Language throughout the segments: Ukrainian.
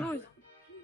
Друзі,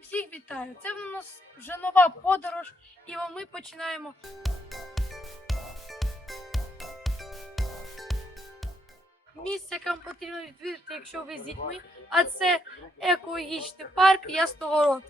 всіх вітаю! Це в нас вже нова подорож, і ми починаємо. Місце, яке вам потрібно відвідати, якщо ви з дітьми, а це екологічний парк Ясногород.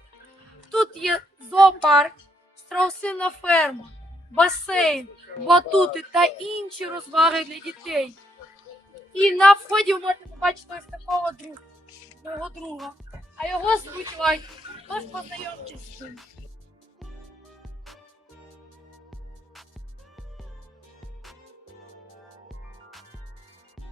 Тут є зоопарк, страусина ферма, басейн, батути та інші розваги для дітей. І на вході ви можете побачити ось такого друга, друга. А його звуть Вань. Тож познайомтесь з ним.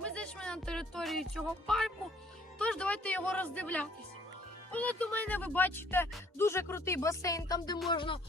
Ми зайшли на територію цього парку, тож давайте його роздивлятися. Позаду мене ви бачите дуже крутий басейн, там де можна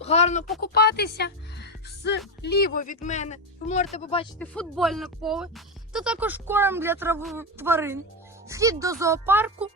гарно покупатися. Зліво від мене ви можете побачити футбольне поле та також корм для тварин, вхід до зоопарку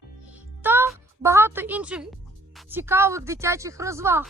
та багато інших цікавих дитячих розваг.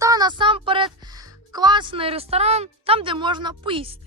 Та насамперед класний ресторан, там де можна поїсти.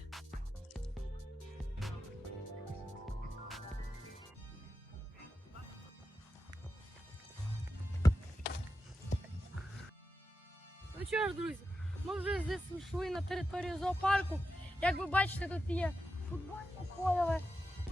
Ну що ж, друзі, ми вже зайшли на територію зоопарку. Як ви бачите, тут є футбольне поле,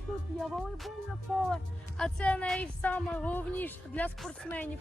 тут є волейбольне поле, а це найголовніше для спортсменів.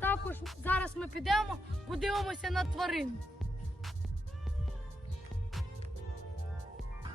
Також зараз ми підемо, подивимося на тварин.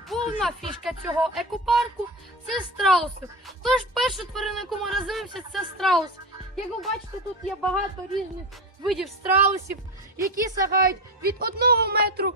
Головна фішка цього екопарку це страуси. Тож першу тварину, яку ми роздивимося, це страус. Як ви бачите, тут є багато різних видів страусів, які сягають від 1 метру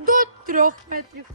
до 3 метрів.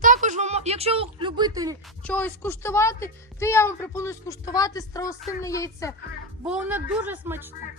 Також, вам, якщо ви любителі чогось скуштувати, то я вам пропоную скуштувати страусине яйце, бо воно дуже смачне.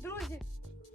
Друзі,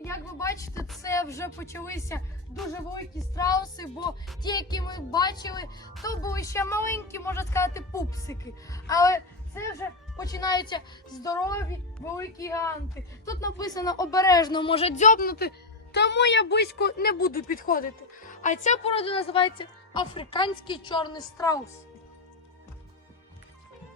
як ви бачите, це вже почалися дуже великі страуси, бо ті, які ми бачили, то були ще маленькі, можна сказати, пупсики. Але це вже починаються здорові великі гіганти. Тут написано обережно може дзьобнути, тому я близько не буду підходити. А ця порода називається африканський чорний страус.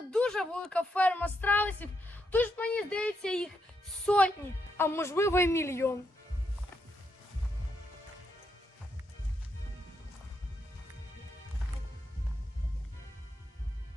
Дуже велика ферма страусів, тож мені здається їх сотні, а можливо й мільйон.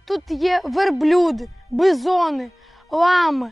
Тут є верблюди, бизони, лами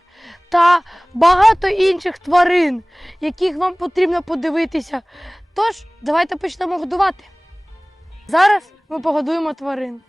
та багато інших тварин, яких вам потрібно подивитися. Тож, давайте почнемо годувати. Зараз ми погодуємо тварин.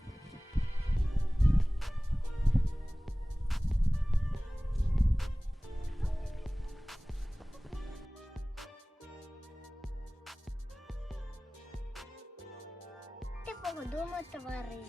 Ти погодуємо тварин.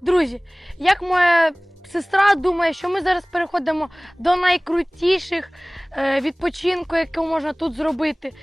Друзі, як моя сестра думає, що ми зараз переходимо до найкрутіших е, відпочинку, яке можна тут зробити.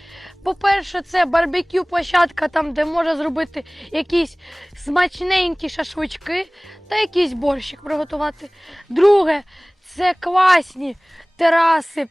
По-перше, це барбекю площадка, там, де можна зробити якісь смачненькі шашлички та якийсь борщик приготувати. Друге, це класні тераси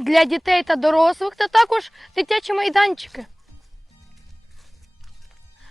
для дітей та дорослих, та також дитячі майданчики.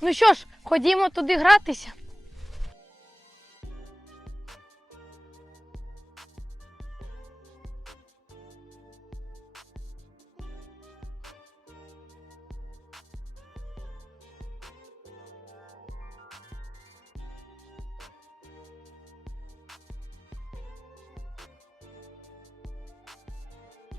Ну що ж, ходімо туди гратися.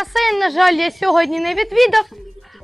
Басейн, на жаль, я сьогодні не відвідав,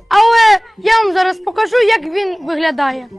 Але я вам зараз покажу, як він виглядає.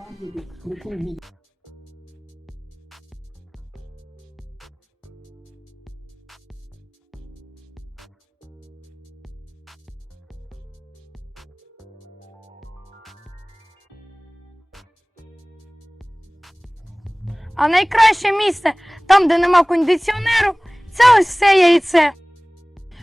А найкраще місце там, де нема кондиціонеру, це ось це яйце.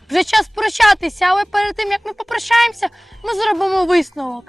Вже час прощатися, але перед тим як ми попрощаємося, ми зробимо висновок.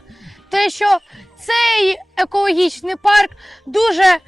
Те, що цей екологічний парк дуже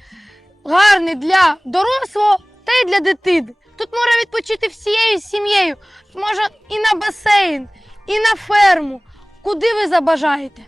гарний для дорослого та й для дитини. Тут можна відпочити всією сім'єю, можна і на басейн, і на ферму, куди ви забажаєте.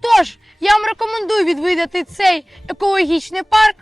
Тож, я вам рекомендую відвідати цей екологічний парк.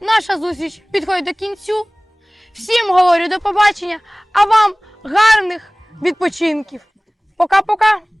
Наша зустріч підходить до кінцю. Всім говорю до побачення, а вам гарних відпочинків. Пока-пока.